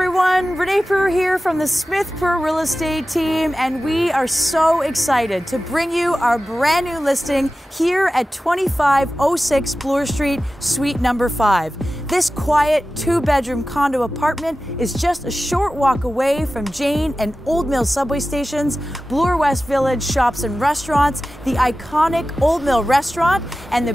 everyone, Renee Proulx here from the Smith Proulx Real Estate team, and we are so excited to bring you our brand new listing here at 2506 Bloor Street, Suite number 5. This quiet two bedroom condo apartment is just a short walk away from Jane and Old Mill subway stations, Bloor West Village shops and restaurants, the iconic Old Mill restaurant, and the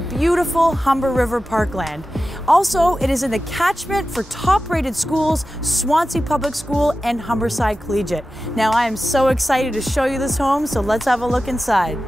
beautiful Humber River Parkland. Also, it is in the catchment for top rated schools, Swansea Public School and Humberside Collegiate. Now, I am so excited to show you this home, so let's have a look inside.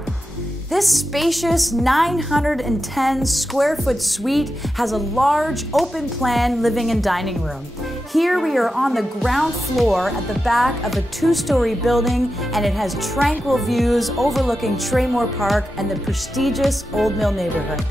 This spacious 910 square foot suite has a large open plan living and dining room. Here we are on the ground floor at the back of a two-story building and it has tranquil views overlooking Traymore Park and the prestigious Old Mill neighborhood.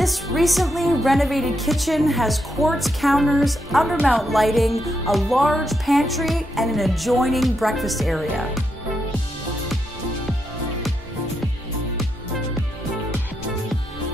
This recently renovated kitchen has quartz counters, undermount lighting, a large pantry, and an adjoining breakfast area.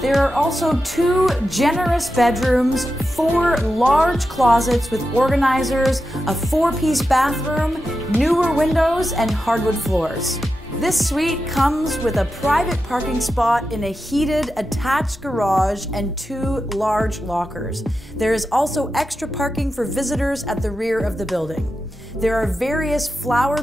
There are also two generous bedrooms, four large closets with organizers, a four-piece bathroom, newer windows, and hardwood floors. This suite comes with a private parking spot in a heated attached garage and two large lockers. There is also extra parking for visitors at the rear of the building. There are various flower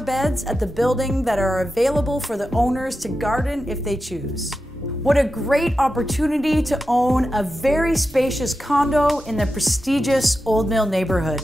beds at the building that are available for the owners to garden if they choose. What a great opportunity to own a very spacious condo in the prestigious Old Mill neighborhood.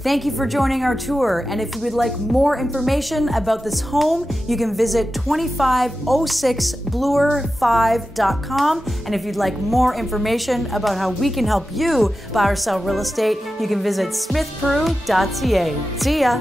Thank you for joining our tour. And if you would like more information about this home, you can visit 2506bloor5.com. And if you'd like more information about how we can help you buy or sell real estate, you can visit smithpru.ca. See ya.